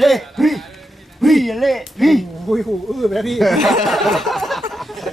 เล่เฮ้ยเฮ้ยเล่เฮ้ยโอ้ยหูอื้อไปแล้วพี่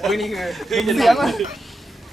อุ้ยนี่คือเสียงมัน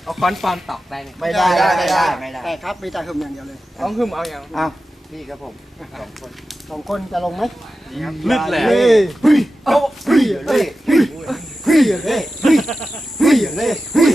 เอาค้อนฟอนตอกได้เนี่ยไม่ได้ไม่ได้ไม่ได้แต่ครับมีแต่หึมอย่างเดียวเลยต้องหึมเอาอย่างอ้าวพี่ครับผมสองคนสองคนจะลงไหมลึดแหละเฮ้ยเฮ้ยเอาเฮ้ยเล่เฮ้ยเฮ้ยเล่เฮ้ยเฮ้ยเล่เฮ้ย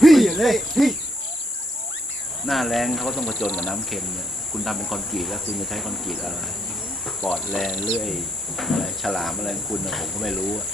เฮ้ยเล่เฮ้ยหน้าแรงเขาก็ต้องประจนกับน้ำเค็มเนี่ยคุณทำเป็นคอนกรีตแล้วคุณจะใช้คอนกรีตอะไร ปอดแรงเรื่อยอะไรฉลามอะไรของคุณนะผมก็ไม่รู้อะ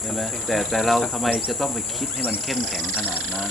ใช่ไหมแต่แต่เราทำไมจะต้องไปคิดให้มันเข้มแข็งขนาดนั้น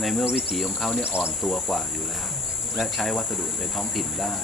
ในเมื่อวิถีของเขาเนี่ยอ่อนตัวกว่าอยู่แล้ว และใช้วัสดุในท้องถิ่นได้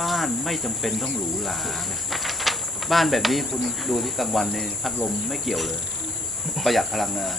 บ้านไม่จำเป็นต้องหรูหราไงบ้านแบบนี้คุณดูที่กลางวันเนี่ยพัดลมไม่เกี่ยวเลย ประหยัดพลังงาน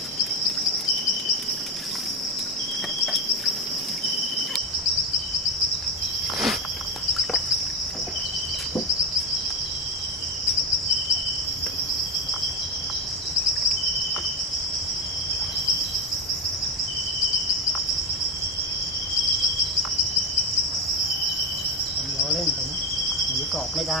ผมล้อเล่นไปนะหรือกรอบ ไม่ได้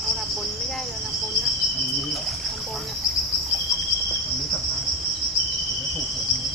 เอาลำบนไม่ได้แล้วลำบนนะอันนี้หรอกลำบนนะอันนี้กลับบ้านเดี๋ยวจะถูกหัวนี้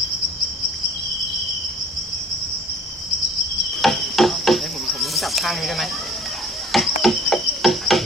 ให้ผมผมต้องจับข้างนี้ได้ไหม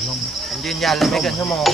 ร่มผมยืนยันเลยไม่เกินชั่วโมง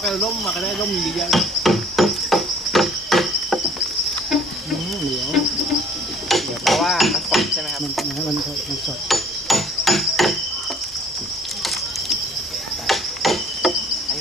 เออร่มมาก็ได้ร่มดีเยอะเหนียว เดี๋ยวเพราะว่ามันสดใช่ไหมครับ มันนะมันมันสด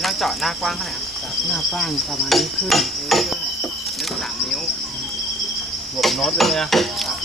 อันนี้เราเจาะหน้ากว้างเท่าไหร่ครับหน้าฟ้างประมาณนี้ขึ้นนิ้วครึ่งลึกสามนิ้วบวกโน้ตเลยนะ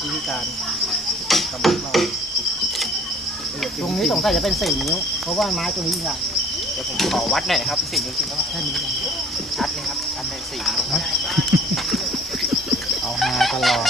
วิธีการทำให้เราตรงนี้สงสัยจะเป็นสี่นิ้ว เพราะว่าไม้ตัวนี้ใหญ่เดี๋ยวผมขอวัดหน่อยนะครับสี่นิ้วจริงแล้วแค่นี้เองชัดไหมครับชัดในสี่นิ้วครับเอาฮาตลอด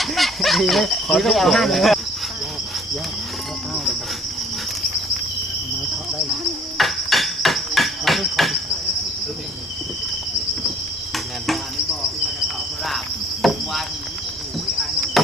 ดีเลยดีเลยเอาห้านิ้วแยกแยกห้าเลยครับเอาไม้เคาะได้เลยไม้ไม่เคาะ แน่น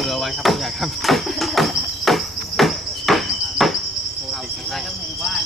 เรือไว้ครับผู้ใหญ่ครับได้ทั้งหมู่บ้าน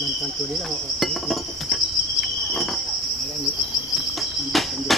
มันมันตัวนี้เราเอาออกนิดนึงได้นิดออกมันเป็นอยู่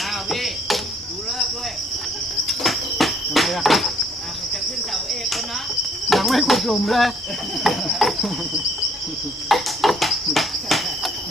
อ้าวพี่ ดูเลิกด้วย ทำไมล่ะครับ อะจะขึ้นเสาเอกแล้วนะ ยังไม่ขุดหลุมเล ย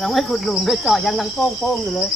ยังไม่ขุดหลุมเลยเจาะยังดังโป้งโป้งอยู่เลย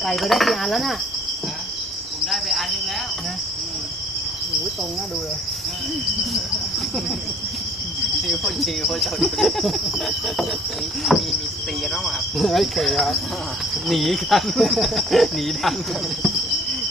ใส่ไปได้กี่อันแล้วน่ะผมได้ไปอันหนึงแล้วโอ้ยตรงน่าดูเลยนี่คนจริงคนชนมีมีมีตีกันบ้างไหมครับไม่เคยครับ หนีกันหนีทัน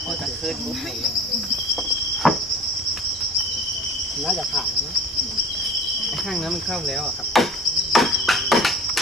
พอจะขึ้นปุ๊บหนีน่าจะผ่านแล้วนะ ข้างนั้นมันเข้าแล้วอะครับ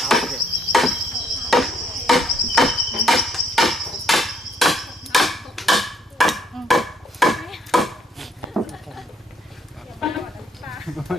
เอาเถอะ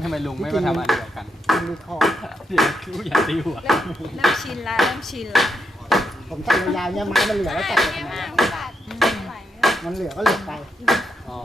ทำไมลุงไม่มาทำอันเดียวกันมันมีคอเดี๋ยวคิ้วอย่าตีหัว เริ่มเริ่มชินละเริ่มชินละผมตัดยาวๆเนี่ยไม้มันเหลือแล้วตัดไปทำไมมากไม่บาดไม่ไหวไม่ไหวมันเหลือก็เหลือไปอ๋อ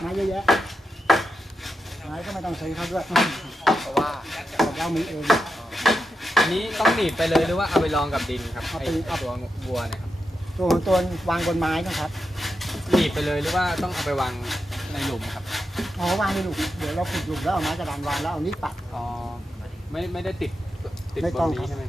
ไม้เยอะ แยะไม้ก็ไม่ต้องซื้อเขาด้วยเพราะว่าของเรามีเองอันนี้ต้องหนีบไปเลยหรือว่าเอาไปลองกับดินครับเอาไอ้ไปไอ้ตัววัวเนี่ยครับตัวตัววางบนไม้นะครับหนีบไปเลยหรือว่าต้องเอาไปวางในหลุมครับอ๋อวางในหลุมเดี๋ยวเราขุดหลุมแล้วเอาไม้กระดานวางแล้วเอานี้ปัดอ๋อไม่ไม่ได้ติดติดไม่บต้อนงนี้ใช่ไหม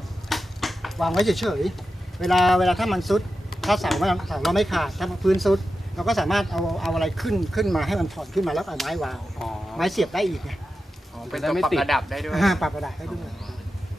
วางไว้เฉยๆเวลาเวลาถ้ามันซุด ถ้าเสาไม่เสาเราไม่ขาดถ้าพื้นซุด เราก็สามารถเอาเอาอะไรขึ้นขึ้นมาให้มันถอนขึ้นมาแล้วเอาไม้วางอ๋อไม้เสียบได้อีกไงเป็นตัวปรับระดับได้ด้วย อ่าปรับระดับให้ด้วย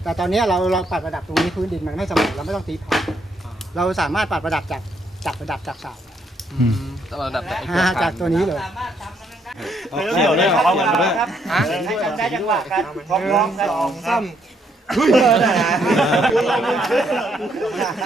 แต่ตอนนี้เราเราปรับระดับตรงนี้พื้นดินมันไม่เสมอเราไม่ต้องตีแผ่นเราสามารถปรับระดับจากจากระดับจากเสาอืมระดับจากไอ้ตัวอ่าคานจากตัวนี้เลย สามารถทำมันได้เดี๋ยวเลยเอากันเลยครับให้กันได้จังหวะกันพร้อมๆกันสองซ้ำคุณลงมือขึ้น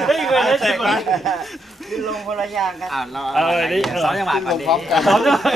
เฮ้ยเว้ยได้ก่อนคือ ลงคนละอย่างกันอ่าเราเออนี่สองจังหวะก่อนพร้อมกันสองจังหวะ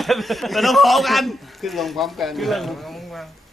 มันต้องพร้อมกันขึ้นลงพร้อมกัน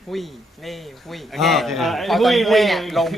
หุยเล่หุยโอเคไอ้หุยเล่ลง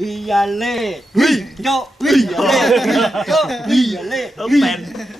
ฮิยาเล่ฮิโยฮิยาเล่ฮิโยฮิยาเล่ต้องเป็น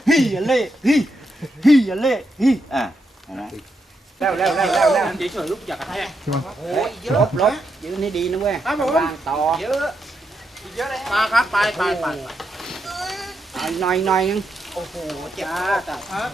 ฮิยาเล่ฮิฮิยาเล่ฮิอะแล้วแล้วแล้วแล้วแล้วเฉยๆลูกอยากกระแทกโอ้ยเยอะลบลบยืนให้ดีนะเว้ยครับผมต่อเยอะเยอะเลยมาครับไปไปไป หน่อยหน่อยนึงโอ้โหเจ็บครับ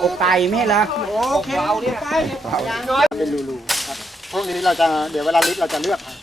อกไก่ไม่ใช่เหรอโอเคเอาเนี่ยไปเป็นรูๆครับพวกนี้เราจะเดี๋ยวเวลาลิดเราจะเลือกเอา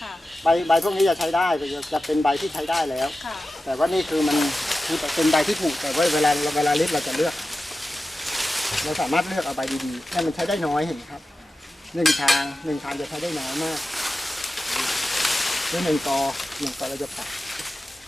ค่ะใบใบพวกนี้จะใช้ได้จะเป็นใบที่ใช้ได้แล้วค่ะแต่ว่านี่คือมันคือเป็นใบที่ผุแต่ว่าเวลาเวลาลิดเราจะเลือก เราสามารถเลือกเอาใบดีๆนี่มันใช้ได้น้อยเห็นไหมครับหนึ่งทางหนึ่งทางจะใช้ได้น้อยมากหรือหนึ่งกอหนึ่งกอเราจะปัก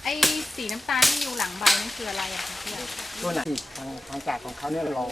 ไอ้สีน้ำตาลที่อยู่หลังใบนั่นคืออะไรอะคะพี่อะตัวไหนทางทางจากของเขาเนี่ยเรา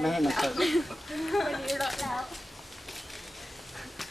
ไม่ให้มันเกิดวันนี้เลอะแล้ว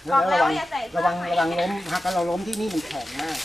แล้วระวังระวังระวังล้มหากเราล้มที่นี่มันแข็งมาก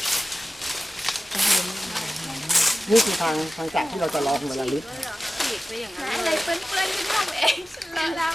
นี่คือทางทางจากที่เราจะลองเวลาลิฟต์ฉีกไปอย่างนั้นอะไรเปื้อนๆที่ทำเองฉันเลอะแล้ว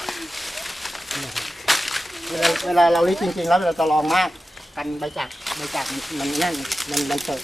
เวลาเวลาเราลิฟต์จริงๆแล้วเราจะลองมาก กันใบจากใบจากมันแน่นมันมันเปิด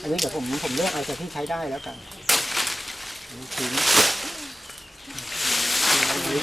อันนี้เดี๋ยวผมผมเลือกเอาแต่ที่ใช้ได้แล้วกันทิ้ง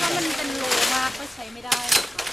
ถ้ามันเป็นโลมากก็ใช้ไม่ได้เหรอคะ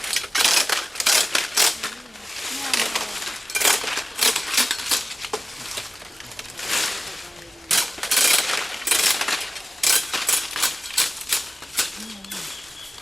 ไม่เอาเลยอะ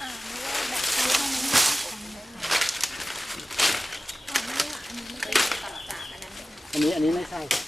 อ่าไม่ว่าแบบซื้อห้องนี้ให้ของได้ไหมอ๋อไม่อะอันนี้ไม่เป็นตัดจากอันนั้น อันนี้อันนี้ไม่ใช่ครับ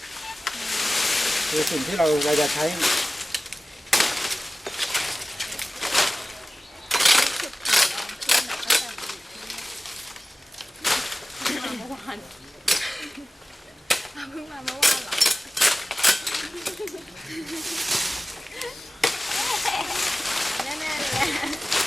คือ สิ่งที่เราเราจะใช้สุดขาลองขึ้นแล้วก็จะอยู่ที่มาเมื่อวานเพิ่งมาเมื่อวานหรอแน่ๆเลย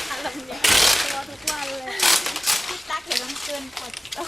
อารมณ์เนี้ยตัวทุกวันเลยพี่ตักเห็นต้อ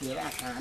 เหลืออาหาร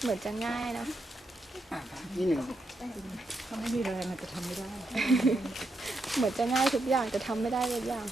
เหมือนจะง่ายนะนี่หนึ่งเหมือนจะง่ายทุกอย่างแต่ทำไม่ได้ทุกอย่าง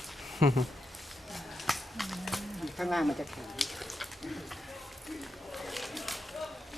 ข้างล่างมันจะแข็ง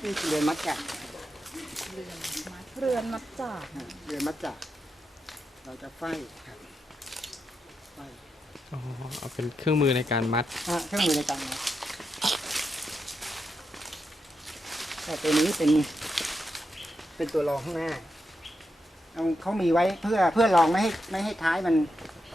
นี่คือเรือนมัดจักรเรือนมัดจากเรือนมัดจักรเราจะไฟครับไฟ อ๋อเอาเป็นเครื่องมือในการมัด อะเครื่องมือในการมัดแต่ตัวนี้เป็น เป็นตัวรองข้างหน้าเอาเขามีไว้เพื่อเพื่อรองไม่ให้ไม่ให้ท้ายมัน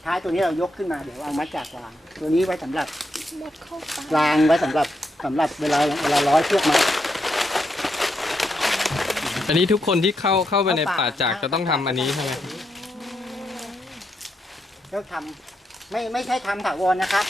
ท้ายตัวนี้เรายกขึ้นมาเดี๋ยวเอามัดจักรวาง ตัวนี้ไว้สำหรับหมดเข้าไปรางไว้สำหรับสำหรับเวลาเวลาร้อยเชือกมัด อันนี้ทุกคนที่เข้าเข้าไปในเข้าป่าป่าจากจะต้องทำอันนี้ใช่ไหม แล้วทำ ไม่ไม่ใช่ทำถาวรนะครับ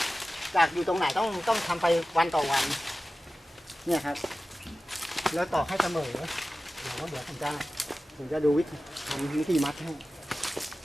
จากอยู่ตรงไหนต้องต้องทำไปวันต่อวัน เนี่ยครับ แล้วต่อให้เสมอเราก็เดี๋ยวผมจะผมจะดูวิธีทำวิธีมัดให้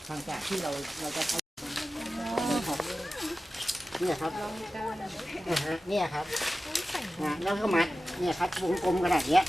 ทางจากที่เราเราจะใช้เนี่ยครับเนี่ยฮะเนี่ยครับนะแล้วก็มัดเนี่ยครับวงกลมขนาดเนี้ย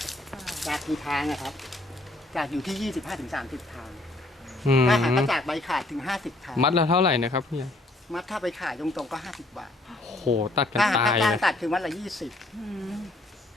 จากกี่ทางนะครับ จากอยู่ที่ยี่สิบห้าถึงสามสิบทางอืมถ้าหากว่าจากใบขาดถึงห้าสิบทางมัดละเท่าไหร่นะครับพี่ มัดถ้าไปขายตรงๆก็ห้าสิบบาทโอ้โหตัดกันถ้าหากตายถ้าจ้างเลยตัดคือมัดละยี่สิบ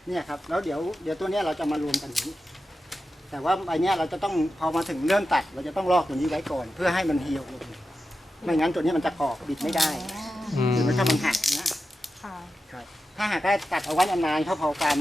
เนี่ยครับ แล้วเดี๋ยวเดี๋ยวตัวเนี้ยเราจะมารวมกันอย่างนี้ แต่ว่าไอเนี้ยเราจะต้องพอมาถึงเริ่มตัด เราจะต้องลอกตัวนี้ไว้ก่อน เพื่อให้มันเหี่ยวลงไม่งั้นตัวนี้มันจะกรอกบิดไม่ได้อืมหรือว่าถ้ามันหักเนี้ยครับถ้าหากได้ตัดเอาไว้นานๆเขาพอความ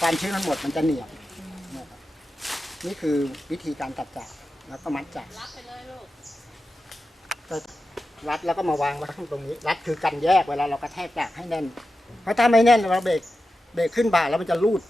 ความชื้นมันหมดมันจะเหนียวเนี่ยครับนี่คือวิธีการตัดจากแล้วก็มัดจาก รัดแล้วก็มาวางไว้ข้างตรงนี้ รัดคือกันแยกเวลาเรากระแทกจากให้แน่น เพราะถ้าไม่แน่นเราเบรกเบรกขึ้นบ่าแล้วมันจะรูด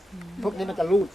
พวกนี้มันจะรูด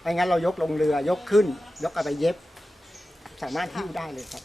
ไม่งั้นเรายกลงเรือยกขึ้น ยกเอาไปเย็บ สามารถหิ้วได้เลยครับ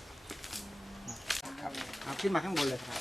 เอาขึ้นมาข้างบนเลยครับ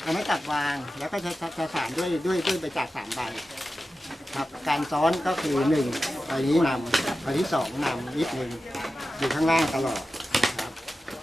เอาไม่ตัดวางแล้วก็จะจะสานด้วยด้วยด้วยใบจากสามใบครับการซ้อนก็คือหนึ่งใบนี้นำใบที่สองนำนิดหนึ่งอยู่ข้างล่างตลอด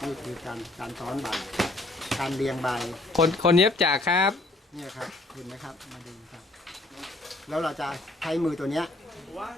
นี่คือการการซ้อนใบการเรียงใบคนคนเย็บจากครับ เนี่ยครับเห็นไหมครับมาดูครับ แล้วเราจะใช้มือตัวเนี้ย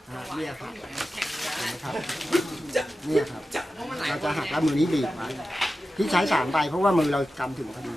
อ่าเนี่ยครับเห็นไหมครับเนี่ยครับ เราจะหักแล้วมือนี้บีบไว้ที่ใช้สามใบเพราะว่ามือเรากำถึงพอดี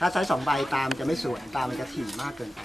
ถ้าใช้สองใบตามจะไม่สวยตามมันจะถี่มากเกินไป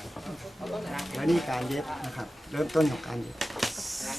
แล้วนี่การเย็บนะครับ เริ่มต้นของการเย็บ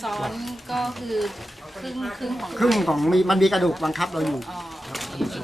ซ้อนก็คือครึ่งครึ่งของครึ่งของมีมันมีกระดูกบังคับเราอยู่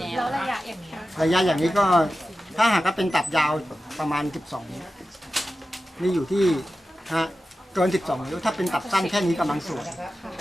แล้วระยะอย่างนี้ระยะอย่างนี้ก็ถ้าหากว่าเป็นตับยาวประมาณ 12นิ้วนี่อยู่ที่ฮะเกิน 12นิ้วถ้าเป็นตับสั้นแค่นี้กำลังสวย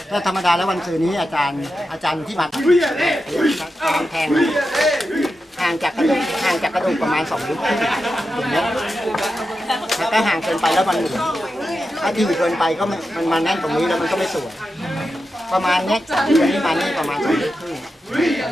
ถ้าธรรมดาแล้ววันซื้อนี้อาจารย์อาจารย์ที่มาตัดแทงห่างจากกระดูกห่างจากกระดูกประมาณ2นิ้วครึ่งอย่างเงี้ยถ้าห่างเกินไปแล้วมันหมุน ถ้าที่เกินไปก็ไม่มันมาแน่นตรงนี้แล้วมันก็ไม่สวย ประมาณเนี้ยจากนี้มานี่ประมาณ2นิ้วครึ่งอั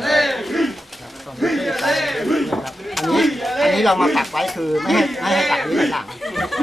นนี้อันนี้เรามาปักไว้คือไม่ให้ไม่ให้ตัดนี้หลัง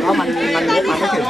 เพราะมันมันเย็บมาไม่ถึง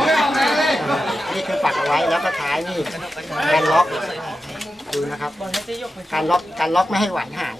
นี่คือปักเอาไว้แล้วก็ท้ายนี่การล็อกดูนะครับ การล็อกการล็อกไม่ให้ไหวหาย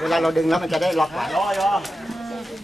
เวลาเราดึงแล้วมันจะได้ล็อกไว้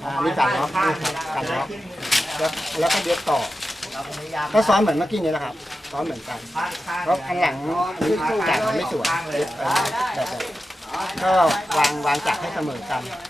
อ่านี่การล็อกการล็อกแล้วแล้วก็เย็บต่อ ก็ซ้อนเหมือนเมื่อกี้นี่แหละครับซ้อนเหมือนกันเพราะข้างหลังนี่จากมันไม่สวยเย็บไปแบบแบบก็วางวางจากให้เสมอกันครับ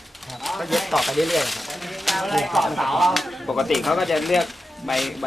ก็เย็บต่อไปเรื่อยๆครับนี่ครับมันจะปกติเขาก็จะเลือกใบใบ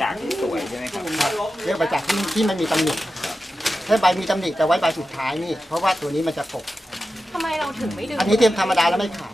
จากที่สวยใช่ไหมครับครับเรียกไปจากที่ที่มันมีตำหนิถ้าใบมีตำหนิจะไว้ใบสุดท้ายนี่เพราะว่าตัวนี้มันจะกบทำไมเราถึงไม่ดึงอันนี้เทียมธรรมดาแล้วไม่ขาด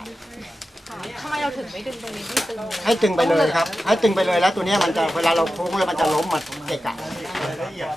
ทำไมเราถึงไม่ดึงตรงนี้ที่ตึงให้ตึงไปเลยครับ ให้ตึงไปเลยแล้วตัวเนี้ยมันจะเวลาเราโค้งแล้วมันจะล้มมันเกะกะ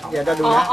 เดี๋ยวจะดูนะ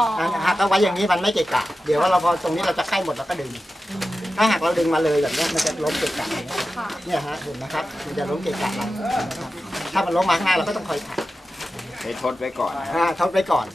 หากเอาไว้อย่างนี้มันไม่เกะกะ เดี๋ยวว่าเราพอตรงนี้เราจะใกล้หมดเราก็ดึง ถ้าหากเราดึงมาเลยแบบเนี้ยมันจะล้มเกะกะเนี่ยฮะเห็นนะครับ มันจะล้มเกะกะเรานะครับถ้ามันล้มมาข้างหน้าเราก็ต้องคอยขัดไปทดไว้ก่อนอ่าทดไว้ก่อน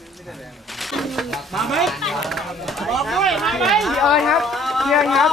พี่เอิญครับ พี่เอิญครับ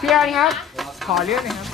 พี่เอิญครับ ขอเรื่องหน่อยครับ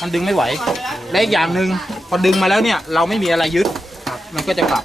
มันดึงไม่ไหว และอีกอย่างหนึ่งพอดึงมาแล้วเนี่ย เราไม่มีอะไรยึดมันก็จะกลับ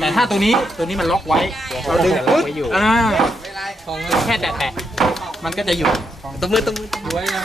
แต่ถ้าตัวนี้ตัวนี้มันล็อกไว้ เราดึงปึ๊บอ่าแค่แตะๆมันก็จะอยู่ตบมือตบมือไว้นะ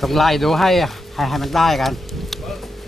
ต้องไล่ดูให้ให้ให้มันได้กัน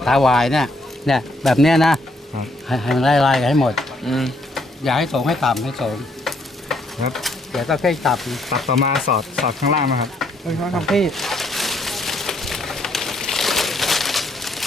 ตาวายเนี่ยเนี่ยแบบเนี้ยนะให้ให้มันไล่ไล่กันให้หมด อืม อย่าให้สูงให้ต่ำให้สูงครับเดี๋ยวต้องเพ่งต่ำตัดต่อมาสอดสอดข้างล่างนะครับเฮ้ยเขาทำพี่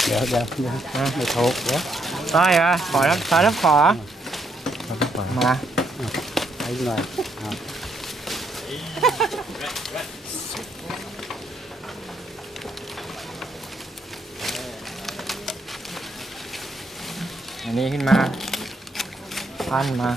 เดี๋ยวเดี๋ยวเดี๋ยวไม่ถูกเดี๋ยวได้เหรอขอแล้วซ้ายแล้วขวามาไปหน่อยเอาอันนี้ขึ้นมา พันมา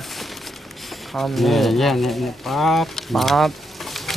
คอมเนี่นี่ยเนี่ยเนี่ยเนี่ยปั๊บปั๊บ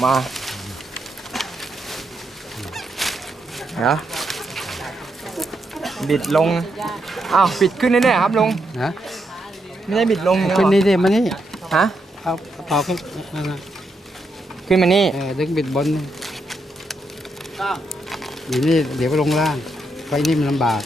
มาเดี๋ยวบิดลงอ้าวบิดขึ้นเรื่อยๆครับลุงนะไม่ได้บิดลงเอาเยขึ้นนี่ดิมานี่ฮะเอาเอาขึ้นนั่นน่ะขึ้นมานี่เออดึงบิดบนนี่อยู่นี่เดี๋ยวก็ลงล่างไฟนี่มันลำบาก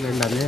เรื่องแบบนี้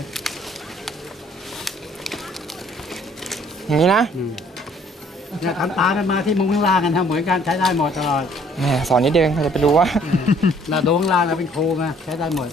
อย่างนี้นะอืมเนี่ยทำตากันมาที่มุมข้างล่างกันทำเหมือนกันใช้ได้หมดตลอดแหมสอนนิดเดียวเขาจะไปรู้ว่าเราดูข้างล่างเราเป็นครูมาใช้ได้หมด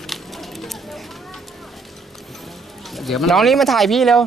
เดี๋ยวมันน้องรีบมาถ่ายพี่เร็ว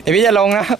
เดี๋ยวพี่จะลงนะครับ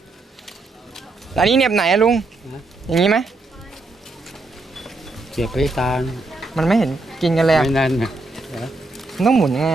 แล้วนี่เหน็บไหนอะลุง อย่างนี้ไหมเจ็บไปตาเนี่ยมันไม่เห็นกินกันเลยอะไม่นั่นน่ะมันต้องหมุนยังไง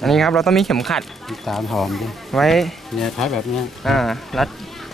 อะอันนี้ครับเราต้องมีเข็มขัดตามหอมดิไว้เนี่ยใช้แบบเนี้ยอ่ารัด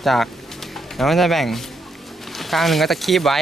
จากแล้วก็จะแบ่งข้างหนึ่งก็ตะคีบไว้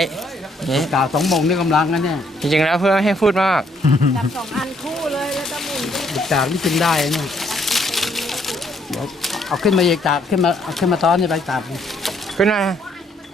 นี่กาสองโมงนี่กำลังนะเนี่ยจริงๆแล้วเพื่อไม่ให้พูดมากจับสองอันคู่เลยแล้วก็หมุนไปจากนี่กินได้นะเดี๋ยวเอาขึ้นมาอีกจากขึ้นมาเอาขึ้นมาตอนนี่ไปจากขึ้นมา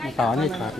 มาต่อนี่จาก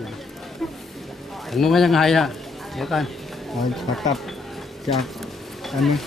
ถึงนู้นว่ายังไงอะเดี๋ยวกันขอตัดจากอันนี้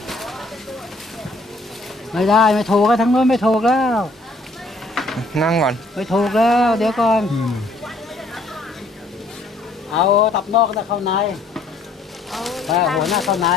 ไม่ได้ไม่ถูกก็ทั้งนู้นไม่ถูกแล้ว นั่งก่อนไม่ถูกแล้ว เดี๋ยวก่อน เอาตับนอกนะเข้าในแต่หัวหน้าเข้าใน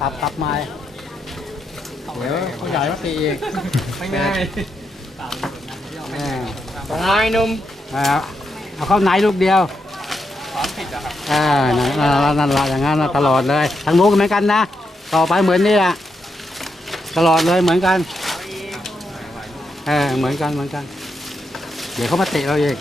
ตับตับไม้เดี๋ยวเขาใหญ่มาตีอีกไม่ง่ายอ่าตรงไอ้นุ่มเอาเอาเข้าในลูกเดียวอ่านั่นอ่านั่นละอย่างนั้นน่ะตลอดเลยทางนู้นก็เหมือนกันนะ ต่อไปเหมือนนี่แหละ ตลอดเลยเหมือนกันเออเหมือนกันเหมือนกัน เดี๋ยวเขามาเตะเราเอีก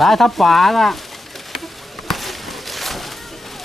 ซ้ายทับขวาละ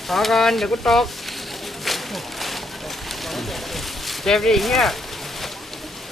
พอก่อนเดี๋ยวกูตก เจ็บดิเฮีย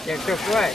เจ็บจุกด้วย